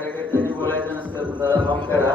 कार्यकर्त्यांनी बोलायचं नसतं तुम्हाला फॉर्म करा.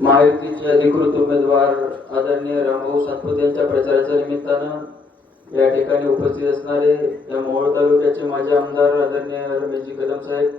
महायुतीचे अधिकृत उमेदवार आदरणीय रामभाऊ सातपुते यांच्या प्रचाराच्या निमित्तानं या ठिकाणी उपस्थित असणारे या मोहोळ तालुक्याचे माजी आमदार आदरणीय रमेशजी कदम साहेब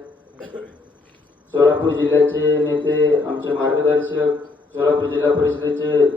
सोलापूर जिल्ह्याचे नेते आमचे मार्गदर्शक सोलापूर जिल्हा परिषदेचे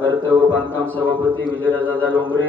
अर्थ व बांधकाम सभापती विजयराजादा डोंगरे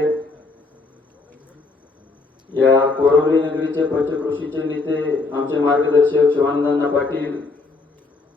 या कोरवली नगरीचे पंचकृषीचे नेते आमचे मार्गदर्शक शिवानंदांना पाटील.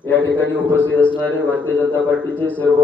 या ठिकाणी उपस्थित असणारे भारतीय जनता पार्टीचे सर्व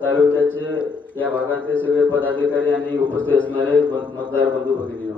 तालुक्याचे या भागातले सगळे पदाधिकारी आणि उपस्थित असणारे मतदार बंधू भगिनी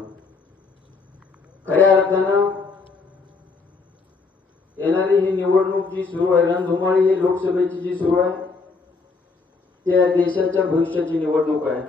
खऱ्या अर्थानं येणारी ही निवडणूक जी सुरू आहे रणधुमाळी ही लोकसभेची जी सुरू आहे त्या देशाच्या भविष्याची निवडणूक आहे.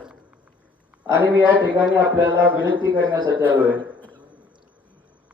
आणि मी या ठिकाणी आपल्याला विनंती करण्यासाठी आलो आहे.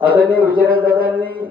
आदरणीय विजयराज दादांनी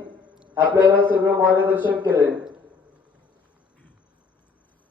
आपल्याला सगळं मार्गदर्शन केलंय.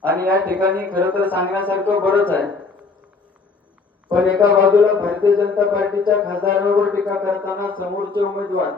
आणि या ठिकाणी खर तर सांगण्यासारखं बरंच आहे. पण एका बाजूला भारतीय जनता पार्टीच्या खासदारांवर टीका करताना समोरचे उमेदवार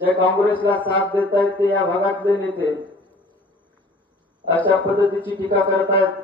जे काँग्रेसला साथ देत आहेत ते या भागातले नेते अशा पद्धतीची टीका करतायत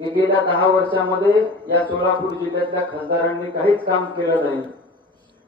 की गेल्या दहा वर्षामध्ये या सोलापूर जिल्ह्यातल्या खासदारांनी काहीच काम केलं नाही.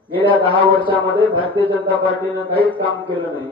गेल्या दहा वर्षामध्ये भारतीय जनता पार्टीनं काहीच काम केलं नाही.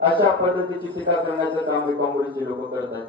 अशा पद्धतीची टीका करण्याचं काम हे काँग्रेसचे लोक करत आहेत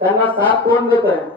त्यांना साथ कोण देत आहे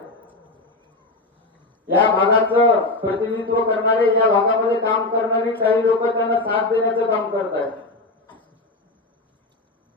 या भागाचं प्रतिनिधित्व करणारे या भागामध्ये काम करणारी काही लोक त्यांना साथ देण्याचं काम करत आहेत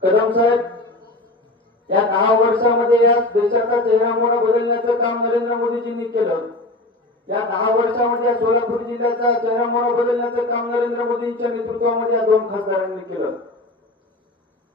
कदम साहेब या दहा वर्षामध्ये या देशाचा चेहरा मोहरा बदलण्याचं काम नरेंद्र मोदीजींनी केलं. या दहा वर्षामध्ये या सोलापूर जिल्ह्याचा चेहरा मोहरा बदलण्याचं काम नरेंद्र मोदींच्या नेतृत्वामध्ये या दोन खासदारांनी केलं.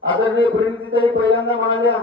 आदरणीय प्रणितीताई पहिल्यांदा म्हणाल्या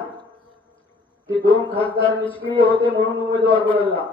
की दोन खासदार निष्क्रिय होते म्हणून उमेदवार बदलला.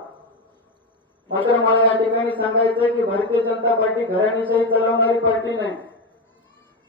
मात्र मला या ठिकाणी सांगायचंय की भारतीय जनता पार्टी घराणीशाही चालवणारी पार्टी नाही.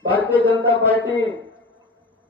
भारतीय जनता पार्टी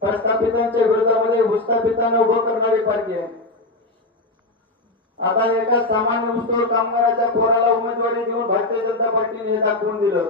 प्रस्थापितांच्या विरोधामध्ये भूस्थापितांना उभं करणारी पार्टी आहे आता एका सामान्य ऊसतोड कामगाराच्या पोराला उमेदवारी देऊन भारतीय जनता पार्टीने हे दाखवून दिलं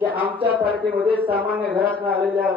की आमच्या पार्टीमध्ये सामान्य घरात आलेल्या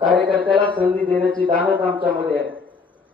कार्यकर्त्याला संधी देण्याची दानत आमच्यामध्ये आहे.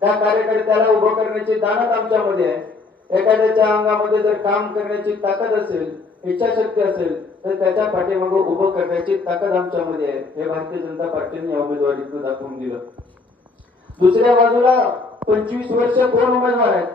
त्या कार्यकर्त्याला उभं करण्याची दानत आमच्यामध्ये आहे. एखाद्याच्या अंगामध्ये जर काम करण्याची ताकद असेल इच्छाशक्ती असेल तर त्याच्या पाठीमागे उभं करण्याची ताकद आमच्यामध्ये आहे. हे भारतीय जनता पार्टीने या उमेदवारीतून दाखवून दिलं. दुसऱ्या बाजूला पंचवीस वर्ष कोण उमेदवार आहेत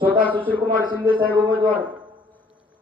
स्वतः सुशीलकुमार शिंदे साहेब उमेदवार.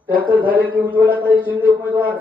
त्याचं झाले की उज्ज्वलाताई शिंदे उमेदवार.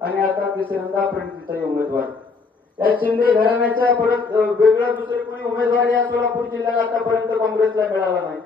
आणि आता तिसऱ्यांदा प्रणितीताई उमेदवार. या शिंदे घराण्याच्या परत वेगळा दुसरे कोणी उमेदवार या सोलापूर जिल्ह्याला आतापर्यंत काँग्रेसला मिळाला नाही.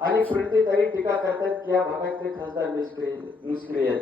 आणि प्रणितीताई टीका करतात की या भागातले खासदार निष्क्रिय निष्क्रिय आहेत.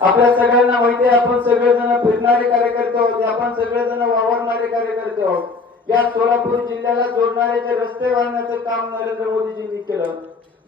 आपल्या सगळ्यांना माहिती आहे आपण सगळेजण फिरणारे कार्यकर्ते आहोत आपण सगळेजण वावरणारे कार्यकर्ते आहोत. या सोलापूर जिल्ह्याला जोडणारे जे रस्ते बांधण्याचं काम नरेंद्र मोदीजींनी केलं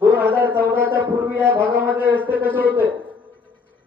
दोन हजार चौदाच्या पूर्वी या भागामध्ये रस्ते कसे होते?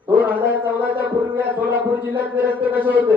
दोन हजार चौदाच्या पूर्वी या सोलापूर जिल्ह्यातले रस्ते कसे होते?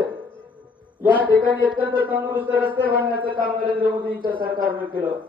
या ठिकाणी अत्यंत तंदुरुस्त रस्ते बांधण्याचं काम नरेंद्र मोदींच्या सरकारने केलं.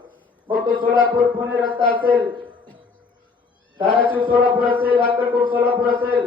मग तो सोलापूर पुणे रस्ता असेल. धाराशिव सोलापूर असेल अक्कलकोट सोलापूर असेल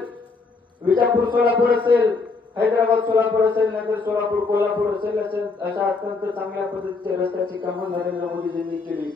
विजापूर सोलापूर असेल हैदराबाद सोलापूर असेल नंतर सोलापूर कोल्हापूर असेल असेल अशा अत्यंत चांगल्या पद्धतीच्या रस्त्याची कामं नरेंद्र मोदीजींनी केली.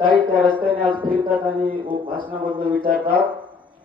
काही त्या रस्त्याने आज फिरतात आणि भाषणामधून विचारतात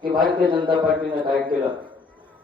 की भारतीय जनता पार्टीने काय केलं?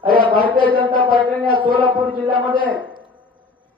अरे भारतीय जनता पार्टीने सोलापूर जिल्ह्यामध्ये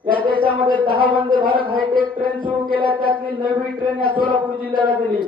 या देशामध्ये दहा वंदे भारत हायटेक ट्रेन सुरू केल्या त्यातली नवी ट्रेन या सोलापूर जिल्ह्याला दिली.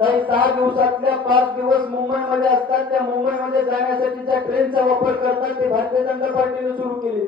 काही सहा दिवसातल्या पाच दिवस मुंबईमध्ये असतात त्या मुंबईमध्ये जाण्यासाठीच्या ट्रेनचा वापर करतात ते भारतीय जनता पार्टीने सुरू केली.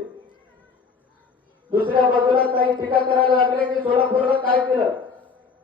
दुसऱ्या बाजूला काही टीका करायला लागले की सोलापूरला काय केलं?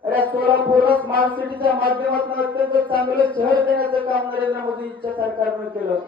अरे सोलापूरला स्मार्ट सिटीच्या माध्यमातून अत्यंत चांगलं शहर देण्याचं काम नरेंद्र इच्छा सरकारनं केलं.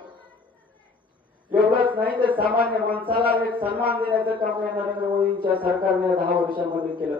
एवढंच नाही तर सामान्य माणसाला एक सन्मान देण्याचं काम या नरेंद्र मोदींच्या सरकारने दहा वर्षांमध्ये केलं.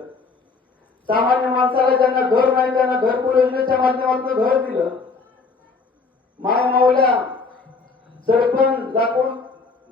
सामान्य माणसाला ज्यांना घर नाही त्यांना घरकुल योजनेच्या माध्यमातून घर दिलं. माय मावल्या सरपंच लाकूड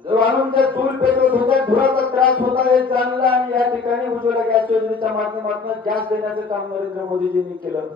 वाळूंच्या चूल पेटवत होत्या धुराचा त्रास होता हे जाणलं आणि या ठिकाणी उज्ज्वला गॅस योजनेच्या माध्यमातून गॅस देण्याचं काम नरेंद्र मोदीजींनी केलं.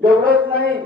एवढंच नाही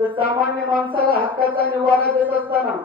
तर सामान्य माणसाला हक्काचा निवारा देत असताना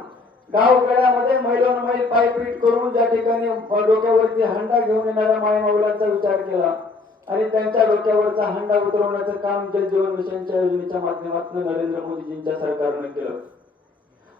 गावखेड्यामध्ये मैलोन मैल पायपीट करून ज्या ठिकाणी डोक्यावरती हंडा घेऊन येणाऱ्या मायमाऊलांचा विचार केला आणि त्यांच्या डोक्यावरचा हंडा उतरवण्याचं काम जल जीवन मिशनच्या योजनेच्या माध्यमातून नरेंद्र मोदीजींच्या सरकारनं केलं.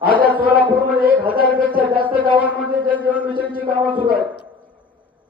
आज या सोलापूरमध्ये एक हजारपेक्षा जास्त गावांमध्ये जल जीवन मिशनची कामं सुरू आहेत.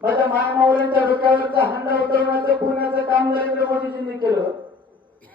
माझ्या मायमाऊलांच्या डोक्यावरचा हंडा उतरवण्याचं पुण्याचं काम नरेंद्र मोदीजींनी केलं.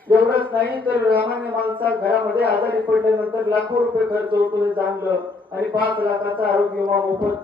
एवढंच नाही तर सामान्य माणसा घरामध्ये आजारी पडल्यानंतर लाखो रुपये खर्च होतो हे जाणलं आणि पाच लाखाचा आरोग्य विमा मोफत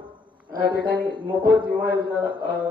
या ठिकाणी मोफत विमा योजना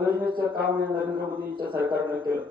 योजनेचं काम नरेंद्र मोदींच्या सरकारनं केलं.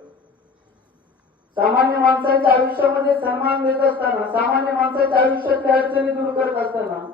सामान्य माणसाच्या आयुष्यामध्ये सन्मान देत असताना सामान्य माणसाच्या आयुष्यातल्या अडचणी दूर करत असताना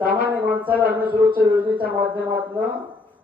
सामान्य माणसाला अन्न सुरक्षा योजनेच्या माध्यमातून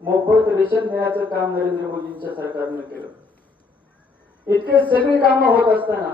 मोफत रेशन देण्याचं काम नरेंद्र मोदींच्या सरकारनं केलं. इतके सगळी कामं होत असताना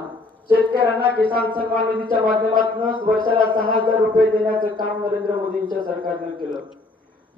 शेतकऱ्यांना किसान सन्मान निधीच्या माध्यमातून वर्षाला सहा हजार रुपये देण्याचं काम नरेंद्र मोदींच्या सरकारने केलं.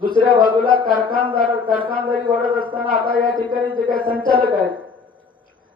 दुसऱ्या बाजूला कारखानदार कारखानदारी वाढत असताना आता या ठिकाणी जे काही संचालक आहेत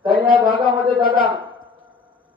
काही या भागामध्ये दादा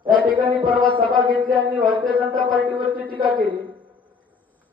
या ठिकाणी परवा सभा घेतली आणि भारतीय जनता पार्टीवरची टीका केली.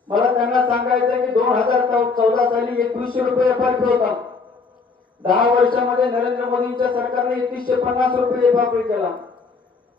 मला त्यांना सांगायचं की दोन हजार चौदा साली एकवीसशे रुपये एफ होता दहा वर्षामध्ये नरेंद्र मोदींच्या सरकारने एकतीसशे पन्नास रुपये एफआरपी केला.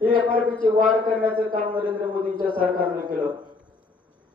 ही एफ वाढ करण्याचं काम नरेंद्र मोदींच्या सरकारने केलं.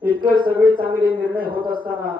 इतके सगळे चांगले निर्णय होत असताना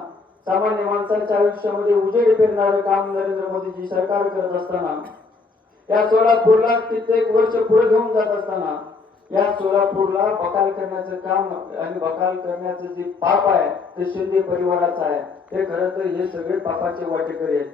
सामान्य माणसाच्या आयुष्यामध्ये उजेड पेरणारं काम नरेंद्र मोदीजी सरकार करत असताना या सोलापूरला कित्येक वर्ष पुढे घेऊन जात असताना या सोलापूरला बकाल करण्याचं काम आणि बकाल करण्याचं जे पाप आहे ते शिंदे परिवाराचं आहे. ते खरं तर हे सगळे पापाचे वाटेकरी आहेत.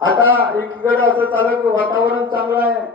आता एकीकडे असं चालू की वातावरण चांगलं आहे.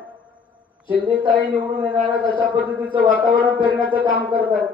शिंदेताई निवडून येणाऱ्या अशा पद्धतीचं वातावरण फिरण्याचं काम करत आहेत.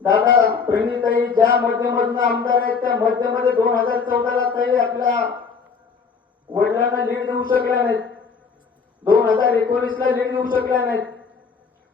दादा प्रणीताई ज्या मध्यमधनं आमदार आहेत त्या मध्यमध्ये दोन हजार चौदाला ताई आपल्या वडिलांना लीड देऊ शकल्या नाहीत. दोन हजार एकोणीस ला लीड देऊ शकल्या नाहीत.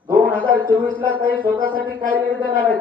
दोन हजार चोवीस ला स्वतःसाठी काय लीड देणार आहेत?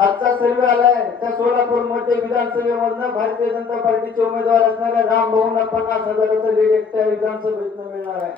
आजचा सर्वे आलाय. त्या सोलापूरमध्ये विधानसभेमधनं भारतीय जनता पार्टीचे उमेदवार असणाऱ्या राम भाऊंना पन्नास हजाराचं लीड एकट्या विधानसभेतनं मिळणार आहे.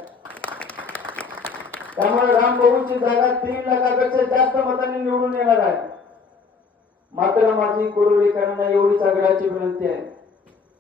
त्यामुळे राम भाऊंची जागा तीन लाखापेक्षा जास्त मतांनी निवडून येणार आहे. मात्र माझी कोरोडीकरांना एवढीच आग्रहाची विनंती आहे.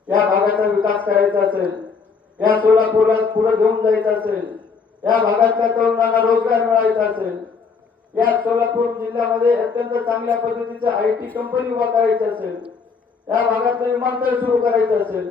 या भागाचा विकास करायचा असेल या सोलापूरला पुढे घेऊन जायचं असेल या भागातल्या तरुणांना रोजगार मिळायचा असेल या सोलापूर जिल्ह्यामध्ये अत्यंत चांगल्या पद्धतीचं आय टी कंपनी उभा करायची असेल या भागातलं विमानतळ सुरू करायचं असेल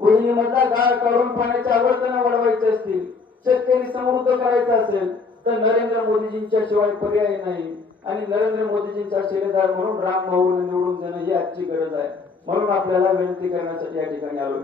उजनीमधला गाळ काढून पाण्याच्या आवर्तन वाढवायचे असतील शेतकरी समृद्ध करायचा असेल तर नरेंद्र मोदीजींच्या शिवाय पर्याय नाही. आणि नरेंद्र मोदीजींचा शेरेदार म्हणून राम भाऊ निवडून देणं ही आजची गरज आहे. म्हणून आपल्याला विनंती करण्यासाठी या ठिकाणी आलो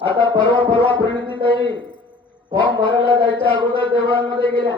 आता परवा परवा प्रणितीताई फॉर्म भरायला जायच्या अगोदर देवळांमध्ये गेल्या.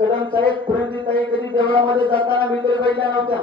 कदम साहेब प्रणितीताई कधी देवळामध्ये जाताना मित्र पाहिल्या नव्हत्या.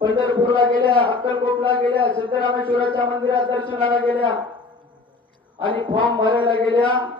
पंढरपूरला गेल्या अक्कलकोटला गेल्या सिद्धरामेश्वराच्या मंदिरात दर्शनाला गेल्या आणि फॉर्म भरायला गेल्या.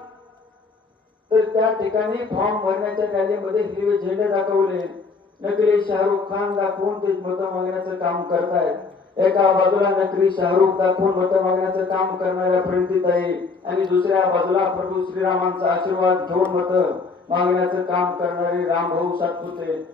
तर त्या ठिकाणी फॉर्म भरण्याच्या रॅलीमध्ये हिरवे झेंडे दाखवले. नकली शाहरुख खान दाखवून ते मतं मागण्याचं काम करतायत. एका बाजूला नकली शाहरुख दाखवून मतं मागण्याचं काम करणाऱ्या प्रणितीताई आणि दुसऱ्या बाजूला प्रभू श्रीरामांचा आशीर्वाद घेऊन मतं मागण्याचं काम करणारे रामभाऊ सातपुते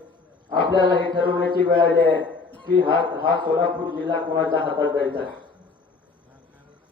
आपल्याला हे ठरवण्याची वेळ आली आहे की हा हा सोलापूर जिल्हा कोणाच्या हातात द्यायचा?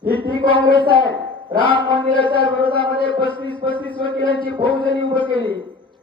ही ती काँग्रेस आहे. राम मंदिराच्या विरोधामध्ये पस्तीस पस्तीस वकिलांची फौजनी उभं केली.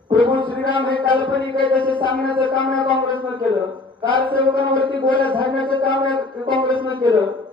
प्रभू श्रीराम हे काल्पनिक आहे तसे सांगण्याचं काम या काँग्रेसनं केलं. कारसेवकांवरती गोळ्या झाडण्याचं काम या काँग्रेसनं केलं.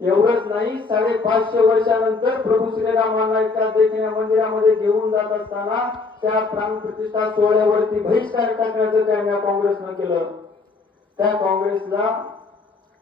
एवढंच नाही साडेपाचशे वर्षानंतर प्रभू श्रीरामांना एका देखण्या मंदिरामध्ये घेऊन जात असताना त्या प्राण प्रतिष्ठा सोहळ्यावरती बहिष्कार टाकण्याचं त्यांना काँग्रेसनं केलं. त्या काँग्रेसला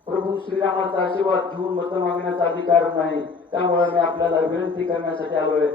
प्रभू श्रीरामाचा आशीर्वाद घेऊन मत मागण्याचा अधिकार नाही. त्यामुळे मी आपल्याला विनंती करण्यासाठी आलोय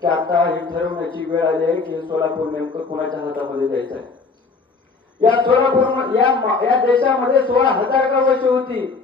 की आता हे ठरवण्याची वेळ आली आहे की सोलापूर नेमकं कुणाच्या हातामध्ये द्यायचं आहे या सोलापूर या या देशामध्ये सोळा हजार गावं होती?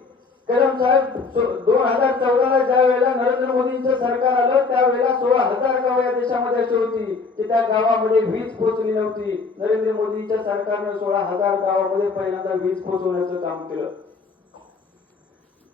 कदम साहेब दोन हजार चौदाला ज्या वेळेला नरेंद्र मोदींचं सरकार आलं त्यावेळेला सोळा हजार गावं या देशामध्ये अशी होती की त्या गावामध्ये वीज पोहोचली नव्हती. नरेंद्र मोदींच्या सरकारनं सोळा हजार गावामध्ये पहिल्यांदा वीज पोहोचवण्याचं काम केलं.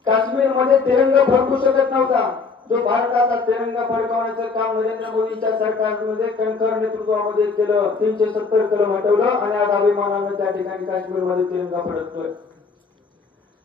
काश्मीरमध्ये तिरंगा फडकू शकत नव्हता. जो भारताचा तिरंगा फडकावण्याचं काम नरेंद्र मोदींच्या सरकारमध्ये कणखर नेतृत्वामध्ये केलं तीनशे सत्तर कलम हटवलं आणि आज अभिमानानं त्या ठिकाणी काश्मीरमध्ये तिरंगा फडकतोय.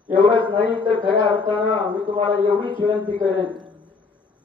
एवढंच नाही तर खऱ्या अर्थानं मी तुम्हाला एवढीच विनंती करेन.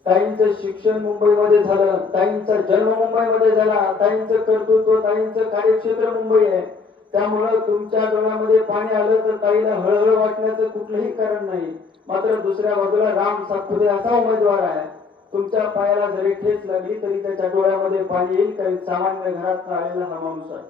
ताईंचं शिक्षण मुंबईमध्ये झालं ताईंचा जन्म मुंबईमध्ये झाला ताईंचं कर्तृत्व ताईंचं कार्यक्षेत्र मुंबई आहे. त्यामुळं तुमच्या डोळ्यामध्ये पाणी आलं तर ताईला हळहळ वाटण्याचं कुठलंही कारण नाही. मात्र दुसऱ्या बाजूला राम सातपुते असा उमेदवार आहे. तुमच्या पायाला जरी ठेच लागली तरी त्याच्या डोळ्यामध्ये पाणी येईल कारण सामान्य घरात आलेला हा माणूस आहे.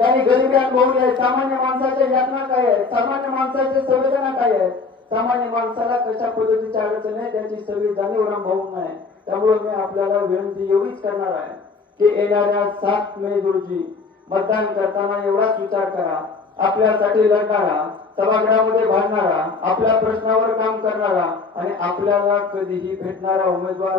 त्यांनी गरिबी अनुभवली आहे सामान्य माणसाच्या यातना काय आहे सामान्य माणसाच्या संवेदना काय आहेत? सामान्य माणसाला कशा पद्धतीची अडचण आहे त्याची सगळी जाणीव अनुभवून नाही त्यामुळे मी आपल्याला विनंती एवढीच करणार आहे की येणाऱ्या सात मे रोजी मतदान करताना एवढाच विचार करा. आपल्यासाठी लढणारा सभागृहामध्ये भांडणारा आपल्या प्रश्नावर काम करणारा आणि आपल्याला कधीही भेटणारा उमेदवार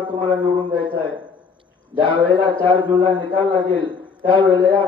तुम्हाला निवडून द्यायचा आहे. ज्या वेळेला चार जूनला निकाल लागेल त्यावेळेला या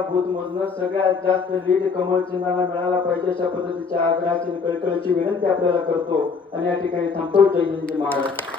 भूत मोजणं सगळ्यात जास्त लीड कमळ चिन्हाला मिळाला पाहिजे अशा पद्धतीच्या आग्रहाची कळकळची कळकळीची विनंती आपल्याला करतो. आणि या ठिकाणी थांबतो. जय हिंदी महाराज